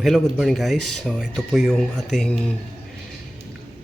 hello, good morning guys. So, ito po yung ating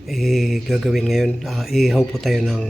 eh, gagawin ngayon. Ah, ihaw po tayo ng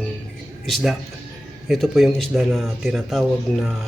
isda. Ito po yung isda na tinatawag na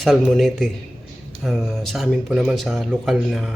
salmonete. Ah, sa amin po naman sa lokal na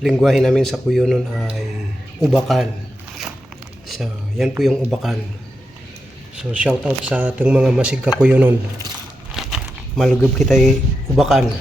lingwahe namin sa Kuyunon ay ubakan. So, yan po yung ubakan. So, shout out sa ating mga masig ka Kuyunon. Malugab kita ubakan.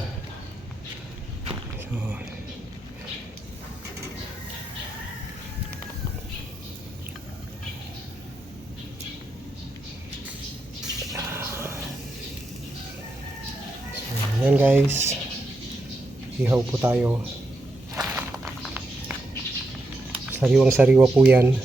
So, yan guys. Ihaw po tayo. Sariwang sariwa po yan.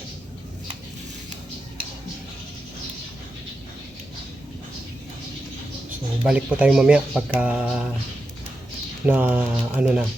So, balik po tayo mamaya pagka na ano na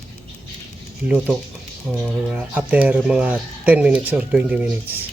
luto or uh, after mga 10 minutes or 20 minutes.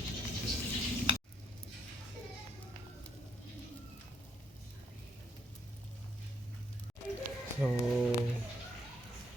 So,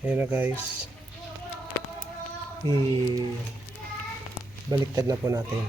ayun na guys. I baliktad na po natin.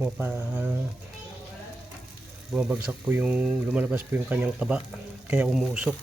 Pumapa, bumabagsak po yung, lumalabas po yung kanyang taba, kaya umuusok.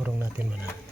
Urong natin muna.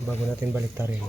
Bago natin baliktarin.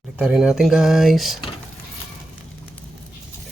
Baliktarin natin guys.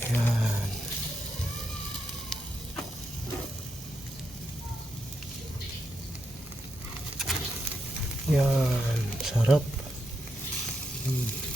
Ayan. Yan, sarap. Hmm.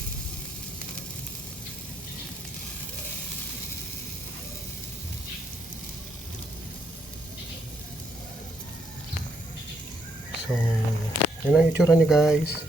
So, yan ang itsura niya guys.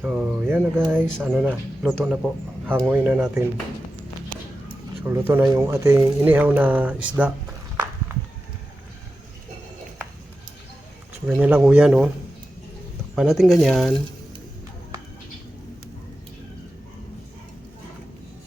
So, yan na guys. Ano na, luto na po. Hangoy na natin. So, luto na yung ating inihaw na isda. So, ganyan lang ho yan, oh. Takpan natin ganyan.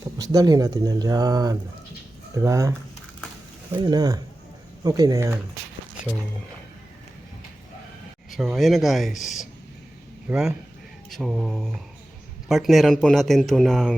Tapos, dalhin natin yan dyan. Diba? Ayun na. Okay na yan. So, so, ayan na guys. Diba? So, partneran po natin to ng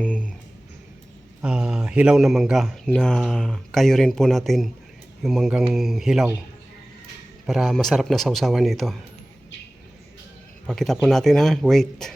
ah, hilaw na mangga na kayo rin po natin yung manggang hilaw para masarap na sausawan ito. Pakita po natin ha. Wait.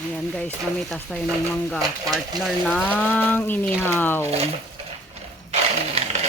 Ayan guys, namitas tayo ng mangga. Partner ng inihaw. Ayan.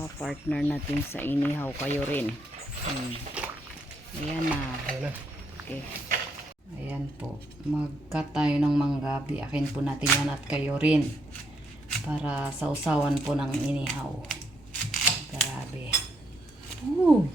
Ipa-partner natin sa inihaw kayo rin. Hmm. Ayan na. Okay. Ayan po. Mag-cut tayo ng mangga. Biyakin po natin yan at kayo rin. Para sausawan po ng inihaw. Grabe. Ooh.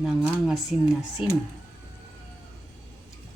Nangangasim-nasim.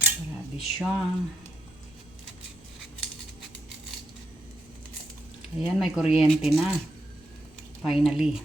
Grabe siya. Ayan, may kuryente na. Finally.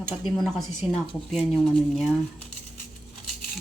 Dapat di mo na kasi sinakop yan yung ano niya.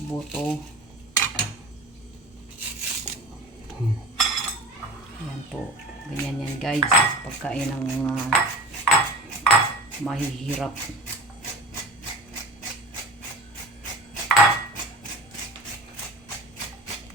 Boto. Ayan po. Ganyan yan guys. Pagkain ng mga mahihirap.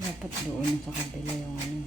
Dapat doon sa kabila yung ano.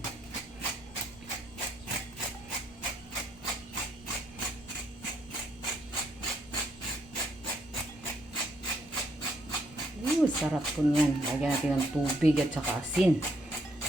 Uh, sarap po niyan. Lagyan natin ng tubig at saka asin.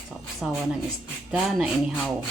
Sausawa ng isda na inihaw.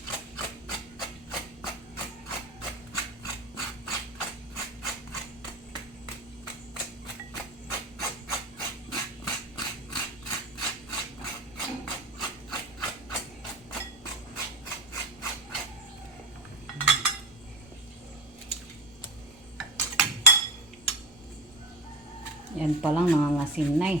Yan pa lang, nangangasim na eh.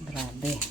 Grabe.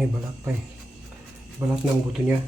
May balat pa eh. Balat ng buto niya.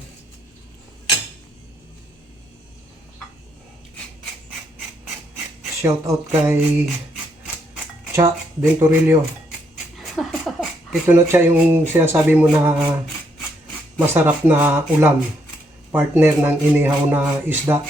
Shout out kay Cha Venturillo. Ito na siya yung sinasabi mo na masarap na ulam. Partner ng inihaw na isda.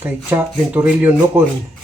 Kay Cha Venturillo Nukon.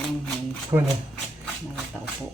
Wait lang, hey. Ano na? Nakatao po.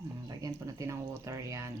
Mm, Lagyan po natin ng water yan.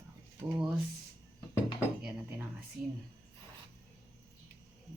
Tapos, lagyan natin ng asin.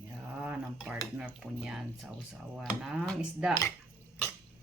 Yan, ang partner po niyan sa usawa ng isda.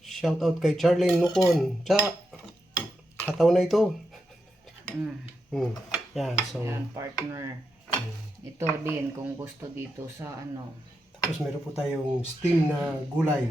Shout out kay Charlene Nukon. Cha! Kataw na ito. Mm. Hmm. Yan, so Yan, partner. Ito din, kung gusto dito sa ano. Tapos meron po tayong steam na gulay,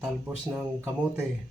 talbos ng kamote.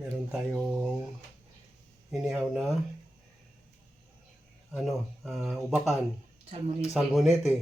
Meron tayong inihaw na ano, ah, ubakan, salmonite. salmonete.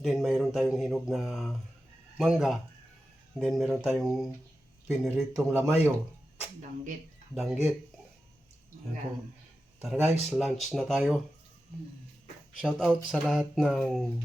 Then mayroon tayong hinog na mangga. Then meron tayong piniritong lamayo, Danggit. danggit. Yan po. Tara guys, lunch na tayo. Shout out sa lahat ng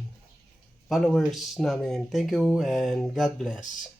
followers namin. Thank you and God bless.